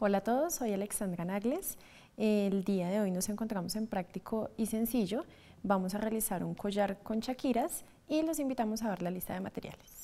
Hola a todos, soy Alexandra Nagles. El día de hoy nos encontramos en práctico y sencillo. Vamos a realizar un collar con chaquiras y los invitamos a ver la lista de materiales.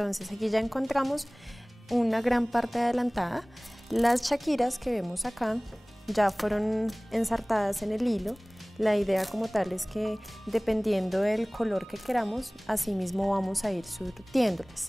Entonces aquí ya encontramos una gran parte adelantada. Las chaquiras que vemos acá ya fueron ensartadas en el hilo. La idea como tal es que dependiendo del color que queramos, así mismo vamos a ir surtiéndolas.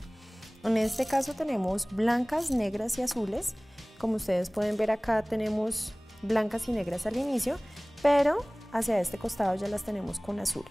En este caso tenemos blancas, negras y azules. Como ustedes pueden ver acá tenemos blancas y negras al inicio, pero hacia este costado ya las tenemos con azul.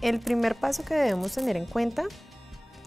El primer paso que debemos tener en cuenta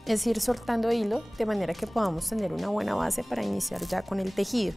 es ir soltando hilo de manera que podamos tener una buena base para iniciar ya con el tejido.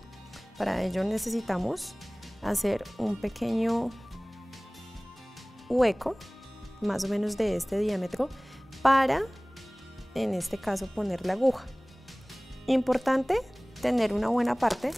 Para ello necesitamos hacer un pequeño hueco, más o menos de este diámetro, para, en este caso, poner la aguja. Importante tener una buena parte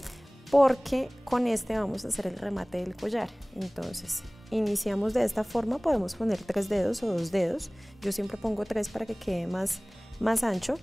porque con este vamos a hacer el remate del collar. Entonces, iniciamos de esta forma, podemos poner tres dedos o dos dedos. Yo siempre pongo tres para que quede más más ancho,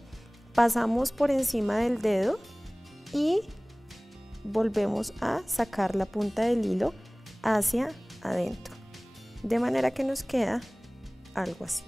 pasamos por encima del dedo y volvemos a sacar la punta del hilo hacia adentro, de manera que nos queda algo así.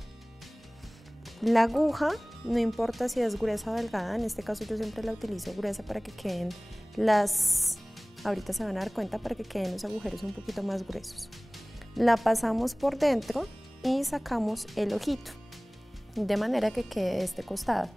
La aguja, no importa si es gruesa o delgada, en este caso yo siempre la utilizo gruesa para que queden las, ahorita se van a dar cuenta, para que queden los agujeros un poquito más gruesos. La pasamos por dentro y sacamos el ojito de manera que quede este costado.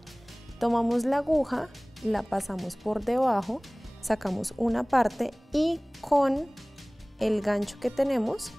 Tomamos la aguja, la pasamos por debajo, sacamos una parte y con el gancho que tenemos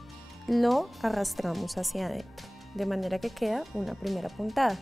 lo arrastramos hacia adentro, de manera que queda una primera puntada.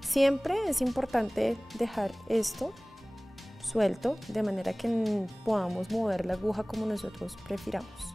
Siempre es importante dejar esto suelto, de manera que podamos mover la aguja como nosotros prefiramos.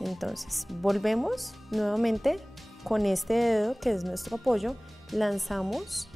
Entonces, volvemos nuevamente con este dedo, que es nuestro apoyo, lanzamos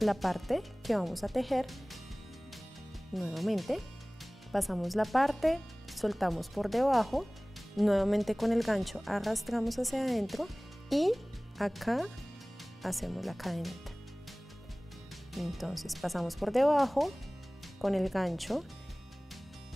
la parte que vamos a tejer. Nuevamente, pasamos la parte, soltamos por debajo, nuevamente con el gancho arrastramos hacia adentro y acá hacemos la cadenita. Entonces pasamos por debajo, con el gancho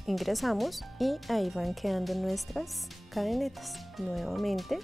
ingresamos y ahí van quedando nuestras cadenetas. Nuevamente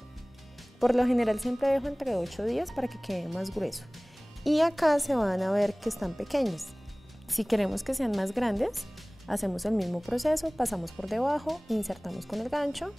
por lo general siempre dejo entre 8 días para que quede más grueso. Y acá se van a ver que están pequeños. Si queremos que sean más grandes, hacemos el mismo proceso, pasamos por debajo, insertamos con el gancho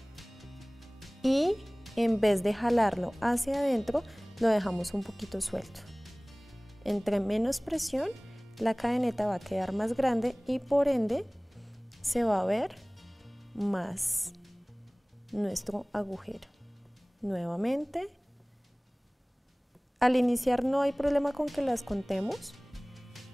y en vez de jalarlo hacia adentro, lo dejamos un poquito suelto. Entre menos presión, la cadeneta va a quedar más grande y por ende se va a ver más nuestro agujero nuevamente. Al iniciar no hay problema con que las contemos.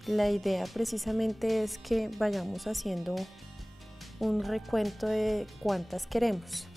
La idea precisamente es que vayamos haciendo un recuento de cuántas queremos.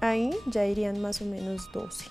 Ahí ya irían más o menos 12.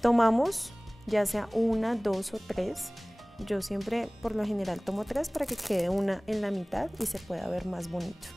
Tomamos ya sea una, dos o tres. Yo siempre por lo general tomo tres para que quede una en la mitad y se pueda ver más bonito.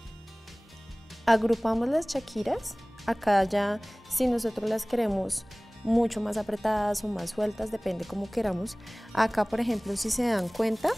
Agrupamos las chaquiras Acá ya si nosotros las queremos mucho más apretadas o más sueltas, depende como queramos. Acá, por ejemplo, si se dan cuenta,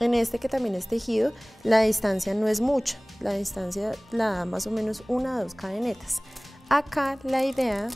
en este que también es tejido, la distancia no es mucha, la distancia la da más o menos una o dos cadenetas. Acá la idea,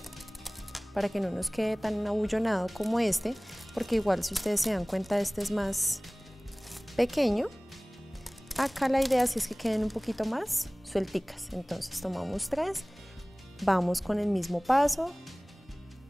para que no nos quede tan abullonado como este, porque igual si ustedes se dan cuenta este es más pequeño, acá la idea si es que queden un poquito más suelticas, entonces tomamos tres, Vamos con el mismo paso,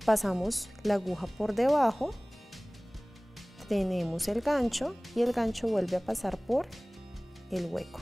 pasamos la aguja por debajo, tenemos el gancho y el gancho vuelve a pasar por el hueco.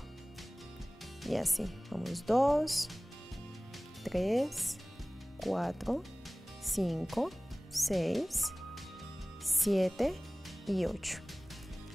Y así, vamos 2, 3, 4, 5, 6, 7 y 8.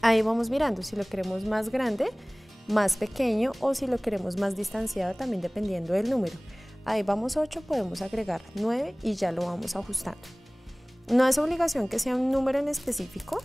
Ahí vamos mirando, si lo queremos más grande, más pequeño o si lo queremos más distanciado también dependiendo del número. Ahí vamos 8, podemos agregar 9 y ya lo vamos ajustando. No es obligación que sea un número en específico,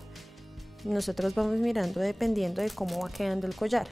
nosotros vamos mirando dependiendo de cómo va quedando el collar.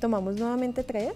Tomamos nuevamente 3,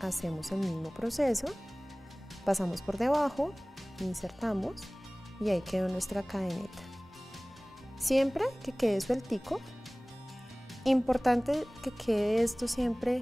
hacemos el mismo proceso, pasamos por debajo, insertamos y ahí quedó nuestra cadeneta. Siempre que quede sueltico, importante que quede esto siempre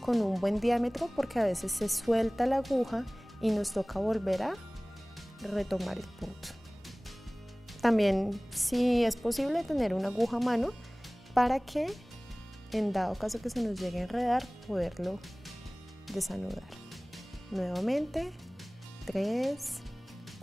con un buen diámetro porque a veces se suelta la aguja y nos toca volver a retomar el punto. También si es posible tener una aguja a mano para que en dado caso que se nos llegue a enredar poderlo desanudar. Nuevamente 3,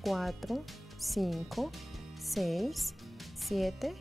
4, 5, 6, 7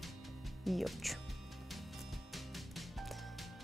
y 8.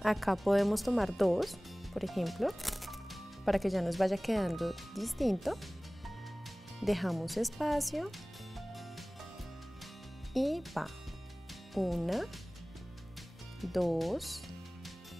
Acá podemos tomar dos, por ejemplo, para que ya nos vaya quedando distinto. Dejamos espacio y va. Una, dos,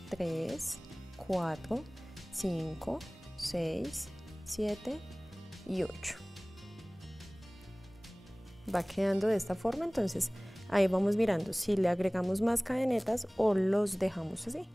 tres, cuatro, cinco, seis, siete y ocho. Va quedando de esta forma, entonces ahí vamos mirando si le agregamos más cadenetas o los dejamos así.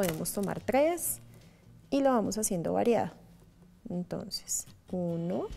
Podemos tomar tres y lo vamos haciendo variado. Entonces, uno,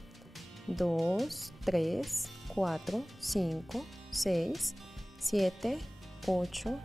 dos, tres, 4, 5, 6, 7, 8,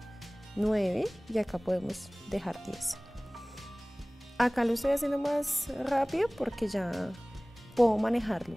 9 y acá podemos dejar 10. Acá lo estoy haciendo más rápido porque ya puedo manejarlo,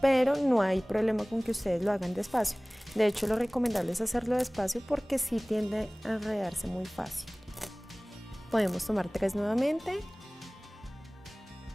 pero no hay problema con que ustedes lo hagan despacio. De hecho, lo recomendable es hacerlo despacio porque sí tiende a enredarse muy fácil. Podemos tomar 3 nuevamente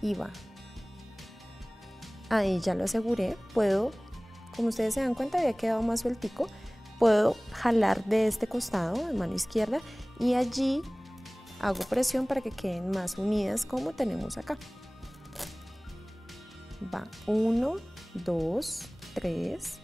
y va. Ahí ya lo aseguré, puedo como ustedes se dan cuenta había quedado más sueltico. Puedo jalar de este costado, de mano izquierda, y allí hago presión para que queden más unidas como tenemos acá. Va 1, 2, 3,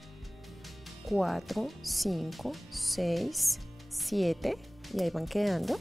4, 5, 6, 7 y ahí van quedando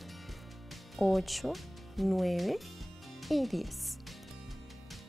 8, 9 y 10.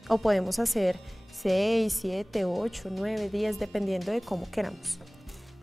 O podemos hacer 6, 7, 8, 9, 10, dependiendo de cómo queramos.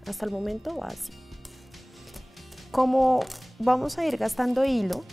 Hasta el momento va así. Como vamos a ir gastando hilo,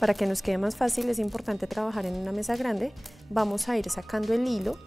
para que nos quede más fácil es importante trabajar en una mesa grande, vamos a ir sacando el hilo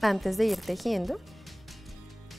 antes de ir tejiendo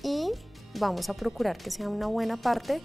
y vamos a procurar que sea una buena parte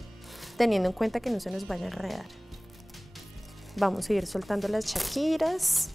teniendo en cuenta que no se nos vaya a enredar. Vamos a ir soltando las chaquiras,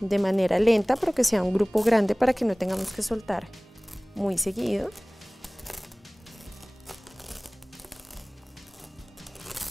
de manera lenta, pero que sea un grupo grande para que no tengamos que soltar muy seguido.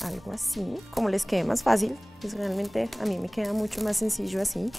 Algo así, como les quede más fácil, pues realmente a mí me queda mucho más sencillo así.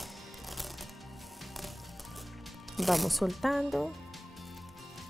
Vamos soltando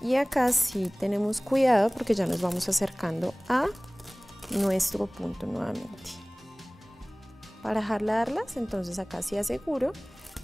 y acá sí tenemos cuidado porque ya nos vamos acercando a nuestro punto nuevamente. Para jalarlas, entonces acá sí aseguro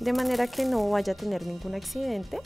de manera que no vaya a tener ningún accidente.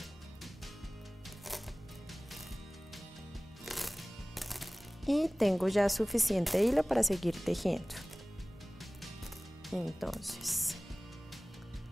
Y tengo ya suficiente hilo para seguir tejiendo. Entonces,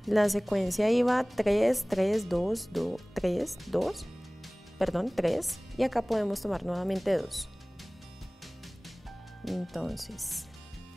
la secuencia iba 3, 3, 2, 2, 3, 2, perdón, 3 y acá podemos tomar nuevamente 2. Entonces,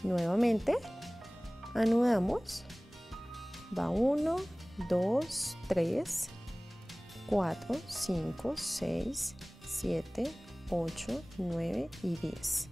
nuevamente anudamos va 1, 2, 3, 4, 5, 6, 7, 8, 9 y 10.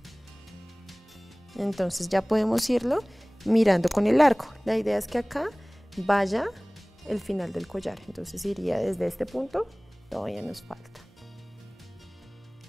Entonces ya podemos irlo mirando con el arco. La idea es que acá vaya el final del collar. Entonces iría desde este punto, todavía nos falta.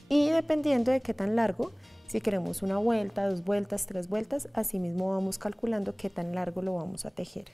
Y dependiendo de qué tan largo, si queremos una vuelta, dos vueltas, tres vueltas, así mismo vamos calculando qué tan largo lo vamos a tejer.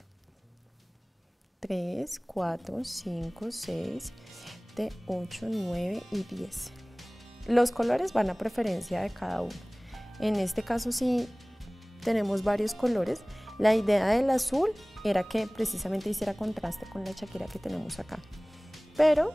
3, 4, 5, 6, 7, 8, 9 y 10. Los colores van a preferencia de cada uno. En este caso sí tenemos varios colores. La idea del azul era que precisamente hiciera contraste con la chaquera que tenemos acá. Pero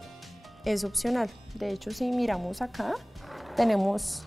es opcional. De hecho, si miramos acá, tenemos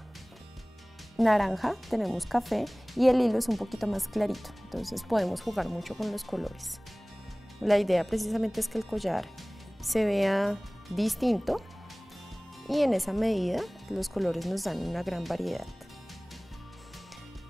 naranja, tenemos café y el hilo es un poquito más clarito, entonces podemos jugar mucho con los colores. La idea precisamente es que el collar se vea distinto y en esa medida los colores nos dan una gran variedad.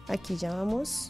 Aquí ya vamos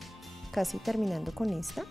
casi terminando con esta.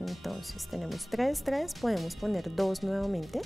Entonces tenemos 3, 3, podemos poner 2 nuevamente.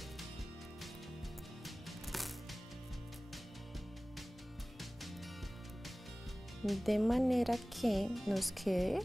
De manera que nos quede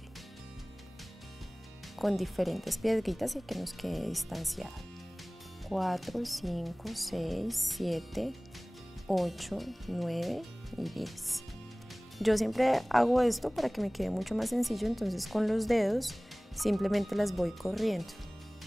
con diferentes piedritas y que nos quede distanciado. 4, 5, 6, 7, 8, 9 y 10. Yo siempre hago esto para que me quede mucho más sencillo, entonces con los dedos simplemente las voy corriendo,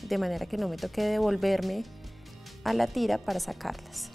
de manera que no me toque devolverme a la tira para sacarlas.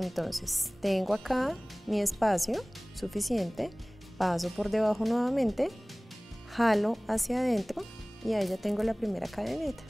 Entonces tengo acá mi espacio suficiente, paso por debajo nuevamente, jalo hacia adentro y ahí ya tengo la primera cadeneta.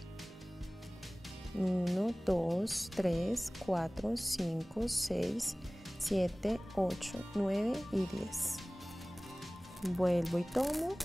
1, 2, 3, 4, 5, 6, 7, 8, 9 y 10. Vuelvo y tomo.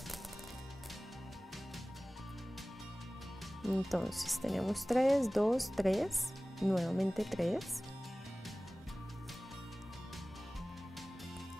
Entonces tenemos 3, 2, 3, nuevamente 3.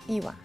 Y va.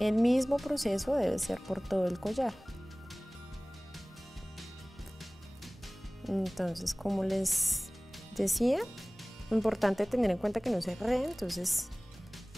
El mismo proceso debe ser por todo el collar. Entonces, como les decía, importante tener en cuenta que no se re, entonces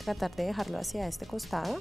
tratar de dejarlo hacia este costado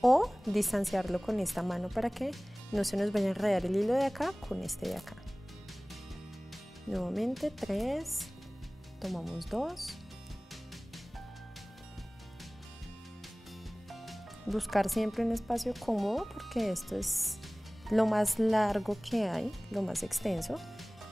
o distanciarlo con esta mano para que no se nos vaya a enredar el hilo de acá con este de acá. Nuevamente 3, tomamos 2. Buscar siempre un espacio cómodo porque esto es lo más largo que hay, lo más extenso.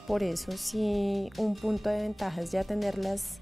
Por eso sí, un punto de ventaja es ya tener las,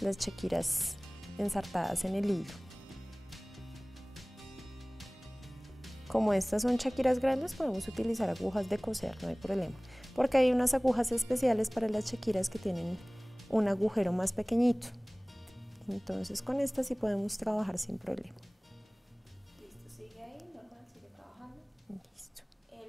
las chequiras ensartadas en el hilo. Como estas son chequiras grandes, podemos utilizar agujas de coser, no hay problema. Porque hay unas agujas especiales para las chequiras que tienen un agujero más pequeñito. Entonces con estas sí podemos trabajar sin problema.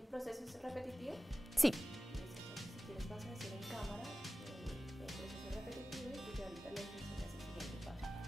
¿El proceso es repetitivo? Sí,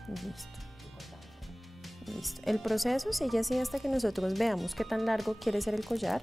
Listo. Listo. El proceso sigue así hasta que nosotros veamos qué tan largo quiere ser el collar.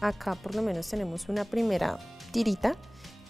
Acá por lo menos tenemos una primera tirita,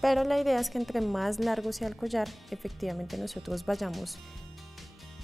pero la idea es que entre más largo sea el collar, efectivamente nosotros vayamos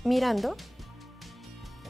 mirando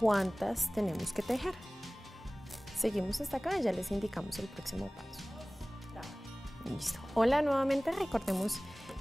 cuántas tenemos que tejer. Seguimos hasta acá y ya les indicamos el próximo paso. Listo. Hola nuevamente, recordemos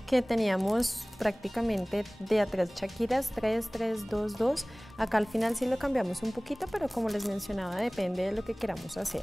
que teníamos prácticamente de a tres chaquiras, 3, 3, 2, 2. Acá al final sí lo cambiamos un poquito, pero como les mencionaba, depende de lo que queramos hacer.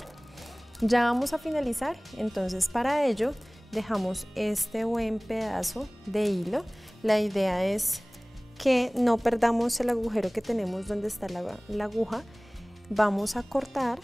Ya vamos a finalizar, entonces para ello dejamos este buen pedazo de hilo. La idea es que no perdamos el agujero que tenemos donde está la, la aguja. Vamos a cortar,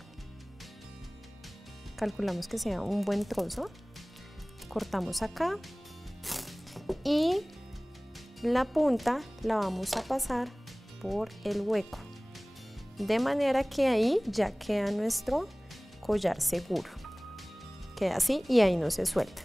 calculamos que sea un buen trozo, cortamos acá, y la punta la vamos a pasar por el hueco de manera que ahí ya queda nuestro collar seguro. Queda así y ahí no se suelta.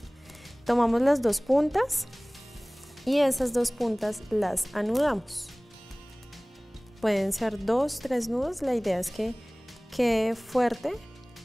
Tomamos las dos puntas y esas dos puntas las anudamos. Pueden ser dos, tres nudos. La idea es que quede fuerte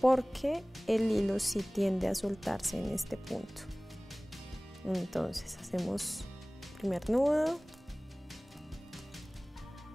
porque el hilo sí tiende a soltarse en este punto entonces hacemos primer nudo,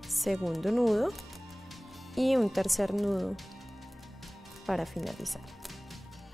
segundo nudo y un tercer nudo para finalizar.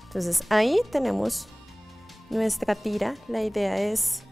Entonces ahí tenemos nuestra tira. La idea es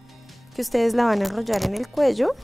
que ustedes la van a enrollar en el cuello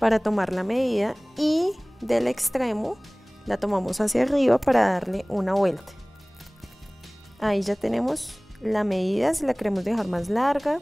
para tomar la medida y del extremo la tomamos hacia arriba para darle una vuelta. Ahí ya tenemos la medida, si la queremos dejar más larga,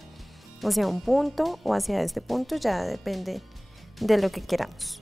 hacia un punto o hacia este punto, ya depende de lo que queramos.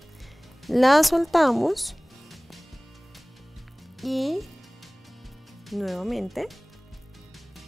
La soltamos y nuevamente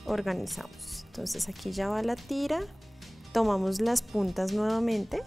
organizamos. Entonces aquí ya va la tira, tomamos las puntas nuevamente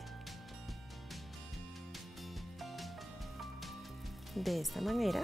de esta manera.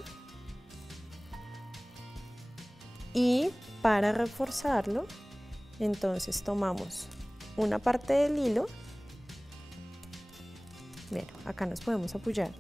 Y para reforzarlo, entonces tomamos una parte del hilo. Bueno, acá nos podemos apoyar,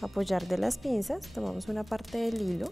apoyar de las pinzas, tomamos una parte del hilo,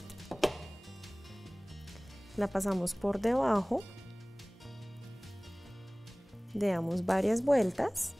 la pasamos por debajo, le damos varias vueltas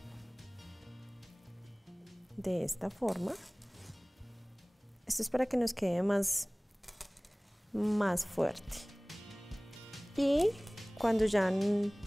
de esta forma. Esto es para que nos quede más, más fuerte. Y cuando ya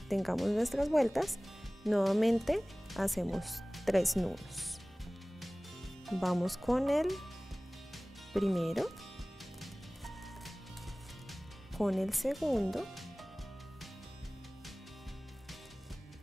tengamos nuestras vueltas, nuevamente hacemos tres nudos. Vamos con el primero, con el segundo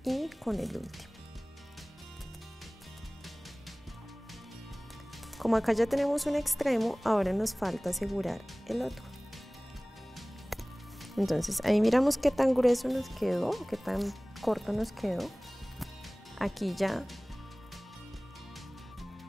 y con el último. Como acá ya tenemos un extremo, ahora nos falta asegurar el otro. Entonces ahí miramos qué tan grueso nos quedó, qué tan corto nos quedó. Aquí ya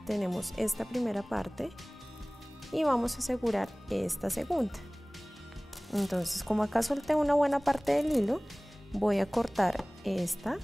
tenemos esta primera parte y vamos a asegurar esta segunda. Entonces como acá solté una buena parte del hilo, voy a cortar esta.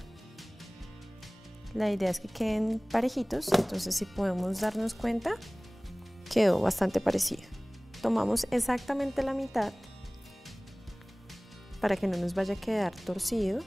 La idea es que queden parejitos, entonces si podemos darnos cuenta, quedó bastante parecido. Tomamos exactamente la mitad para que no nos vaya a quedar torcido.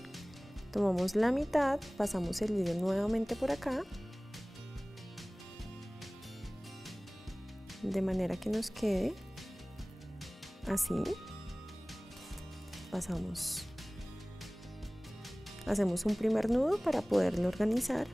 Tomamos la mitad, pasamos el hilo nuevamente por acá. De manera que nos quede así. Pasamos. Hacemos un primer nudo para poderlo organizar.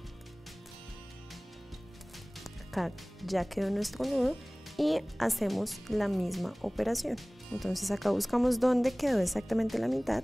Acá ya quedó nuestro nudo y hacemos la misma operación. Entonces acá buscamos dónde quedó exactamente la mitad,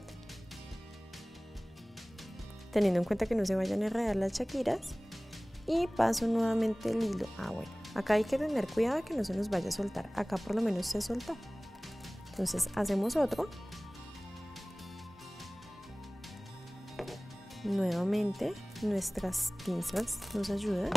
teniendo en cuenta que no se vayan a enredar las chaquiras y paso nuevamente el hilo. Ah, bueno, acá hay que tener cuidado que no se nos vaya a soltar. Acá por lo menos se soltó. Entonces hacemos otro. Nuevamente nuestras pinzas nos ayudan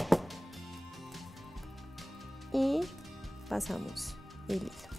y pasamos el hilo.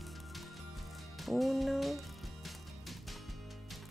Uno,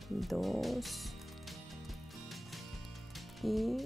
dos y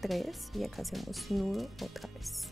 tres y acá hacemos nudo otra vez.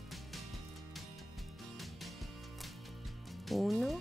Uno,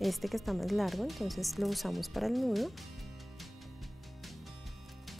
este que está más largo, entonces lo usamos para el nudo.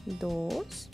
Dos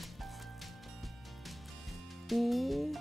y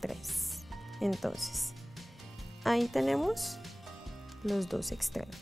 tres. Entonces, Ahí tenemos los dos extremos.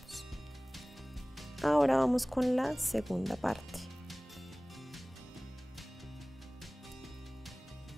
Ahora vamos con la segunda parte.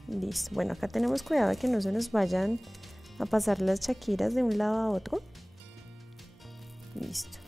Listo. Bueno, acá tenemos cuidado de que no se nos vayan a pasar las chaquiras de un lado a otro. Listo.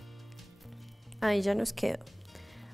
Ahí ya nos quedó.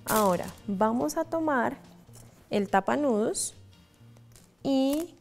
Ahora vamos a tomar el tapanudos y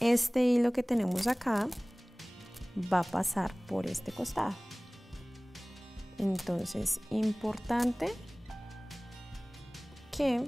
este hilo que tenemos acá va a pasar por este costado. Entonces, importante que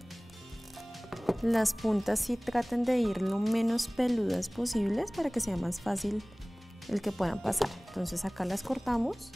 las puntas sí traten de ir lo menos peludas posibles para que sea más fácil el que puedan pasar. Entonces acá las cortamos.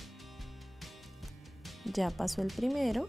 Ya pasó el primero.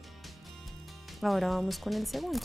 Ahora vamos con el segundo.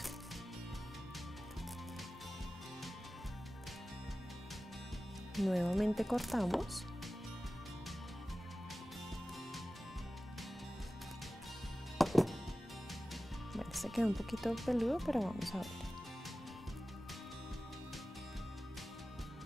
Nuevamente cortamos. Se quedó un poquito peludo, pero vamos a ver.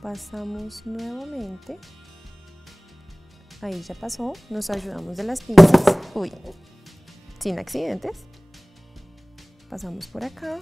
Pasamos nuevamente. Ahí ya pasó. Nos ayudamos de las pinzas. Uy, sin accidentes. Pasamos por acá.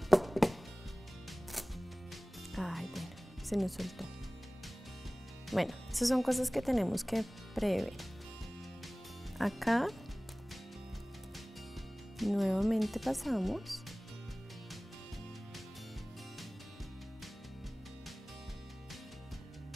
Ay, bueno, se nos soltó. Bueno, esas son cosas que tenemos que prever. Acá Nuevamente pasamos.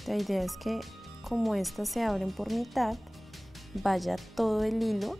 La idea es que como estas se abren por mitad, vaya todo el hilo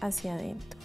hacia adentro.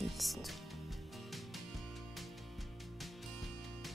Listo.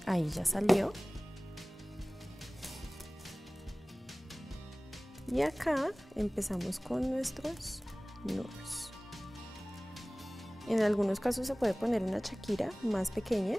Ahí ya salió. Y acá empezamos con nuestros nudos. En algunos casos se puede poner una chaquira más pequeña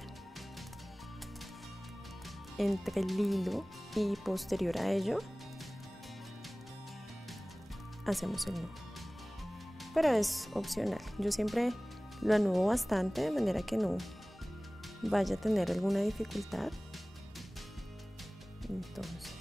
entre el hilo y posterior a ello hacemos el nudo. Pero es opcional. Yo siempre lo anudo bastante de manera que no vaya a tener alguna dificultad. Entonces,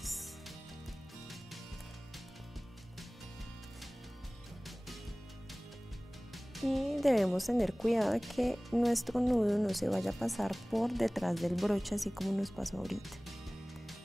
y debemos tener cuidado de que nuestro nudo no se vaya a pasar por detrás del broche así como nos pasó ahorita.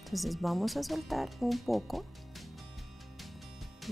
Entonces vamos a soltar un poco,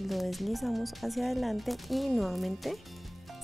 lo deslizamos hacia adelante y nuevamente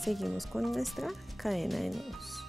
seguimos con nuestra cadena de nudos.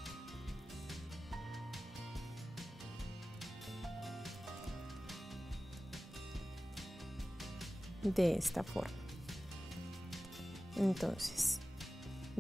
De esta forma. Entonces,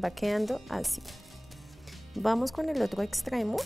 va quedando así. Vamos con el otro extremo.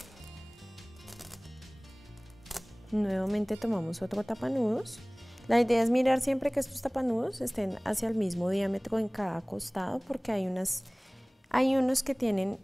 Nuevamente tomamos otro tapanudos. La idea es mirar siempre que estos tapanudos estén hacia el mismo diámetro en cada costado porque hay, unas, hay unos que tienen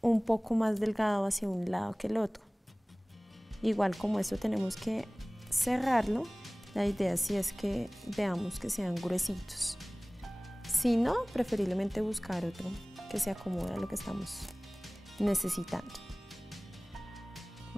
un poco más delgado hacia un lado que el otro. Igual como esto tenemos que cerrarlo, la idea sí es que veamos que sean gruesitos. Si no, preferiblemente buscar otro que se acomode a lo que estamos necesitando.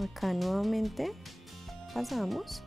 Acá nuevamente pasamos.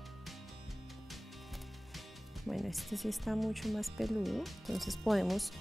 Bueno, este sí está mucho más peludo, entonces podemos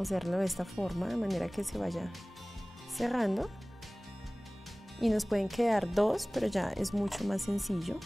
hacerlo de esta forma, de manera que se vaya cerrando. Y nos pueden quedar dos, pero ya es mucho más sencillo.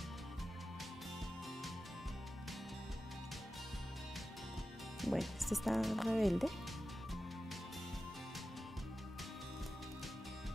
Bueno, este está rebelde.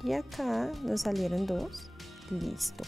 Y acá nos salieron dos. Listo.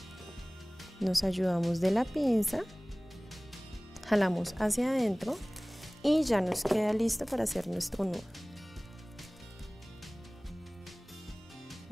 Nos ayudamos de la pinza. Jalamos hacia adentro y ya nos queda listo para hacer nuestro nudo.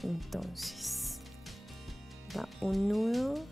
Entonces, va un nudo,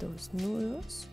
dos nudos,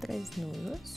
tres nudos.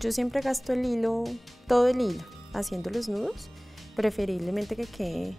Yo siempre gasto el hilo, todo el hilo, haciendo los nudos, preferiblemente que quede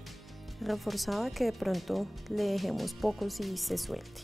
reforzado, que de pronto le dejemos pocos y se suelte.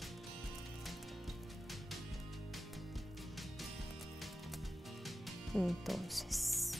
Entonces,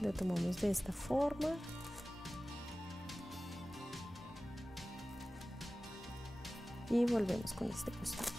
lo tomamos de esta forma. Y volvemos con este costado.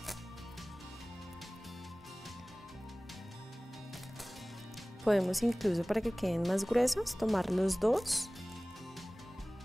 Podemos incluso para que queden más gruesos, tomar los dos,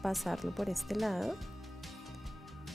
pasarlo por este lado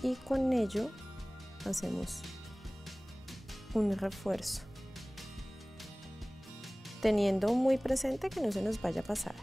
y con ello hacemos un refuerzo teniendo muy presente que no se nos vaya a pasar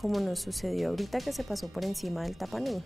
como nos sucedió ahorita que se pasó por encima del tapanudo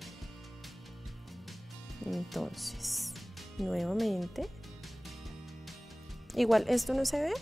entonces nuevamente igual esto no se ve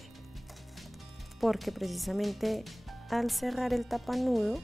porque precisamente al cerrar el tapanudo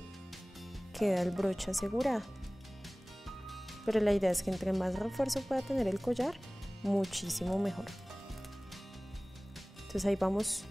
queda el broche asegurado pero la idea es que entre más refuerzo pueda tener el collar, muchísimo mejor. Entonces ahí vamos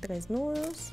tres nudos.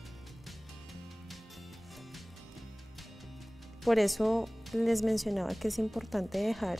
Por eso les mencionaba que es importante dejar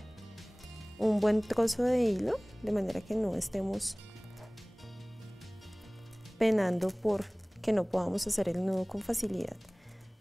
un buen trozo de hilo, de manera que no estemos penando por que no podamos hacer el nudo con facilidad.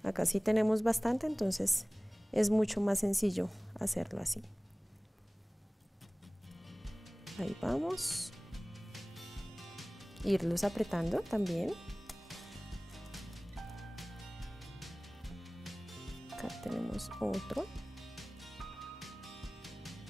Acá sí tenemos bastante, entonces es mucho más sencillo hacerlo así. Ahí vamos. Irlos apretando también. Acá tenemos otro.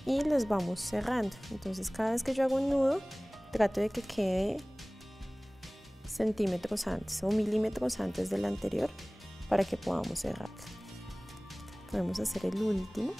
Y los vamos cerrando. Entonces cada vez que yo hago un nudo, trato de que quede centímetros antes o milímetros antes del anterior para que podamos cerrar. Podemos hacer el último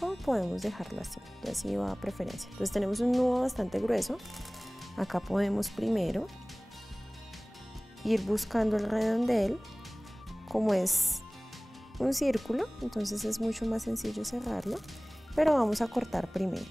o podemos dejarlo así, y así va a preferencia. Entonces tenemos un nudo bastante grueso. Acá podemos primero ir buscando el redondel, como es un círculo, entonces es mucho más sencillo cerrarlo, pero vamos a cortar primero.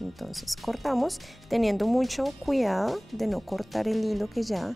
Entonces cortamos teniendo mucho cuidado de no cortar el hilo que ya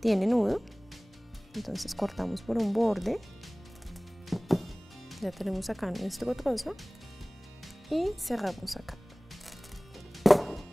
tiene nudo. Entonces cortamos por un borde. Ya tenemos acá nuestro trozo y cerramos acá.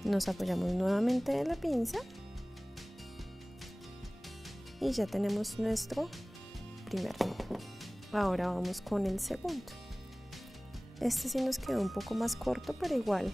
Nos apoyamos nuevamente de la pinza y ya tenemos nuestro primer. Ahora vamos con el segundo. Este sí nos quedó un poco más corto, pero igual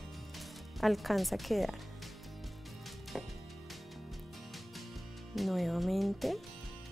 alcanza a quedar. Nuevamente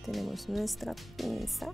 tenemos nuestra pinza.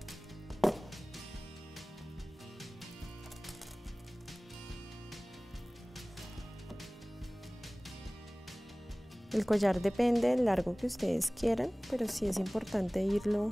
El collar depende del largo que ustedes quieran, pero sí es importante irlo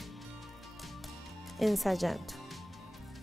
ensayando.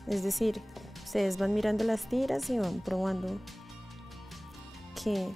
Es decir, ustedes van mirando las tiras y van probando qué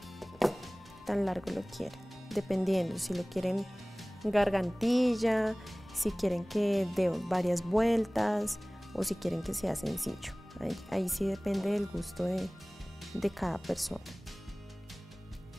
tan largo lo quieren, dependiendo si lo quieren gargantilla, si quieren que dé varias vueltas o si quieren que sea sencillo. Ahí, sí depende del gusto de, de cada persona.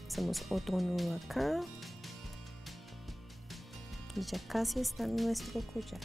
Hacemos otro nudo acá y ya casi está nuestro collar.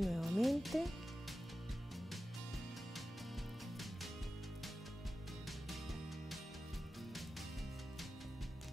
Nuevamente.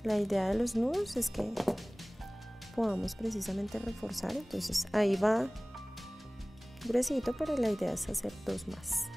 La idea de los nudos es que podamos precisamente reforzar, entonces ahí va gruesito, pero la idea es hacer dos más.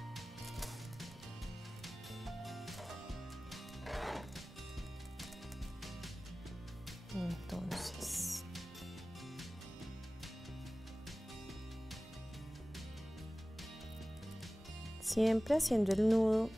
Siempre haciendo el nudo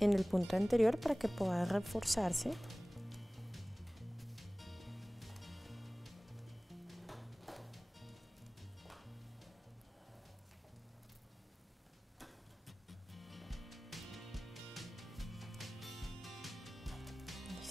en el punto anterior para que pueda reforzarse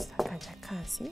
ya casi.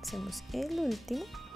Hacemos el último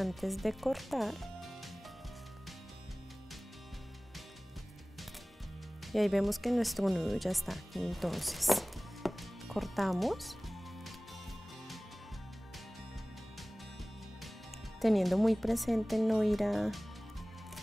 antes de cortar. Y ahí vemos que nuestro nudo ya está. Entonces, cortamos. Teniendo muy presente no ir a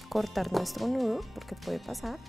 cortar nuestro nudo porque puede pasar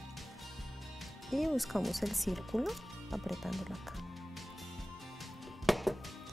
y buscamos el círculo apretándolo acá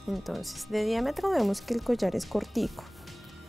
entonces de diámetro vemos que el collar es cortico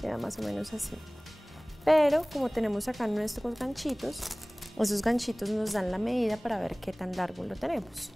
queda más o menos así. Pero como tenemos acá nuestros ganchitos esos ganchitos nos dan la medida para ver qué tan largo lo tenemos.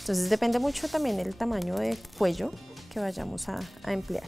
Entonces depende mucho también el tamaño de cuello que vayamos a, emplear.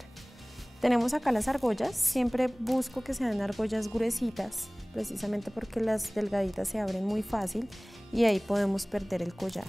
Tenemos acá las argollas, siempre busco que sean argollas gruesitas, precisamente porque las delgaditas se abren muy fácil y ahí podemos perder el collar.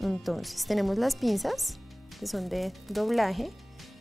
Entonces tenemos las pinzas, que son de doblaje,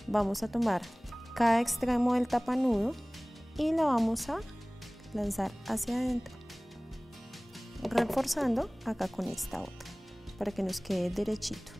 vamos a tomar cada extremo del tapanudo y la vamos a lanzar hacia adentro, reforzando acá con esta otra, para que nos quede derechito.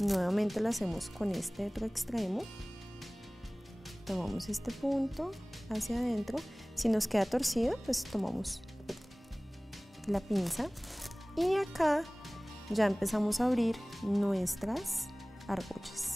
Nuevamente lo hacemos con este otro extremo. Tomamos este punto hacia adentro. Si nos queda torcido, pues tomamos la pinza. Y acá ya empezamos a abrir nuestras argollas.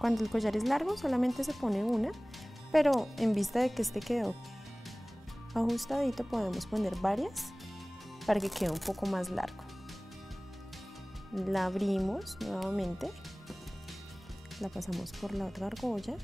Cuando el collar es largo solamente se pone una, pero en vista de que este quedó ajustadito podemos poner varias para que quede un poco más largo la abrimos nuevamente, la pasamos por la otra argolla,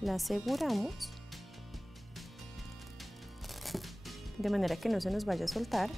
la aseguramos de manera que no se nos vaya a soltar,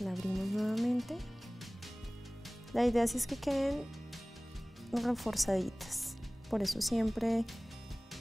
la abrimos nuevamente. La idea es que queden reforzaditas, por eso siempre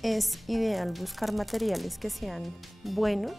es ideal buscar materiales que sean buenos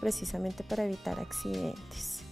precisamente para evitar accidentes.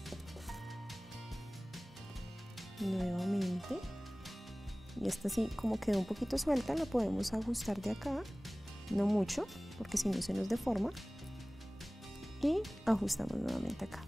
nuevamente y esta sí como quedó un poquito suelta la podemos ajustar de acá no mucho porque si no se nos deforma y ajustamos nuevamente acá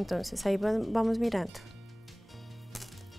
entonces ahí vamos mirando.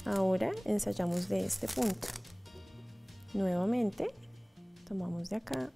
Ahora ensayamos de este punto. Nuevamente tomamos de acá.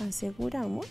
Aseguramos.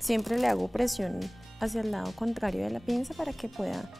Siempre le hago presión hacia el lado contrario de la pinza para que pueda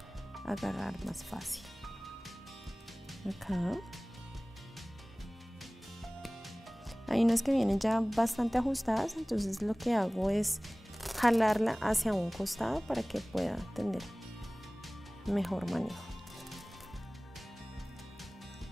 agarrar más fácil. Acá hay unas que vienen ya bastante ajustadas entonces lo que hago es jalarla hacia un costado para que pueda tener mejor manejo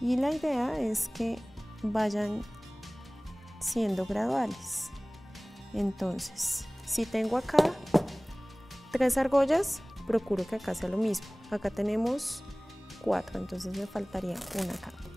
y la idea es que vayan siendo graduales. Entonces, si tengo acá tres argollas, procuro que acá sea lo mismo. Acá tenemos cuatro, entonces me faltaría una acá.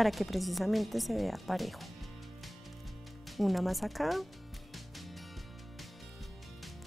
Para que precisamente se vea parejo. Una más acá.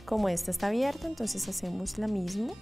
Como esta está abierta, entonces hacemos la misma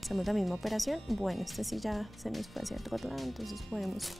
hacemos la misma operación. Bueno, este sí ya se nos fue hacia otro lado, entonces podemos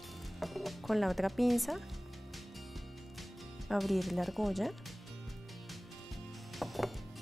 con la otra pinza abrir la argolla.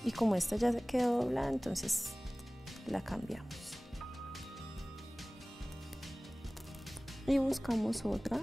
Y como esta ya quedó doblada, entonces la cambiamos. Y buscamos otra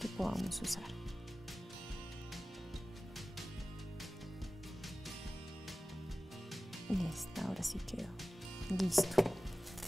que podamos usar. Esta ahora sí quedó. Listo.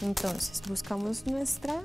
Entonces buscamos nuestra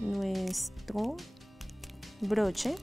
nuestro broche.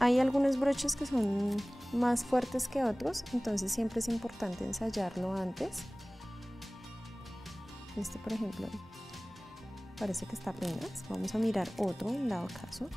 Hay algunos broches que son más fuertes que otros, entonces siempre es importante ensayarlo antes. Este, por ejemplo, parece que está apenas. Vamos a mirar otro en dado caso,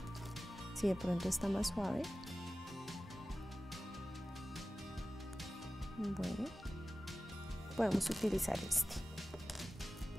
si de pronto está más suave. Bueno, podemos utilizar este.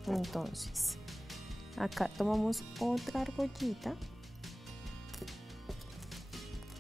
Entonces, acá tomamos otra argollita,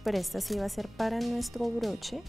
pero esta sí va a ser para nuestro broche.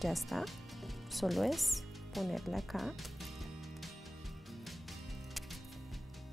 Ya está, solo es ponerla acá.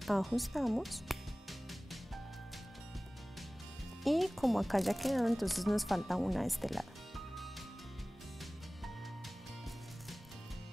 Ajustamos. Y como acá ya quedó, entonces nos falta una de este lado.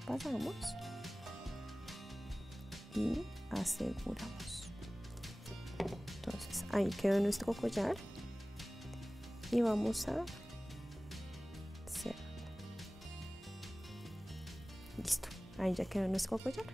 pasamos y aseguramos entonces ahí quedó nuestro collar y vamos a cerrar listo ahí ya quedó nuestro collar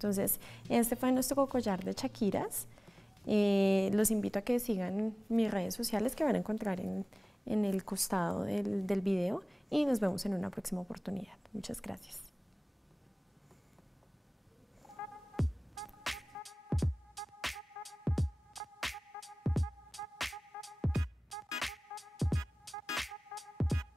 entonces este fue nuestro collar de chaquiras eh, los invito a que sigan mis redes sociales que van a encontrar en, el costado del video y nos vemos en una próxima oportunidad. Muchas gracias.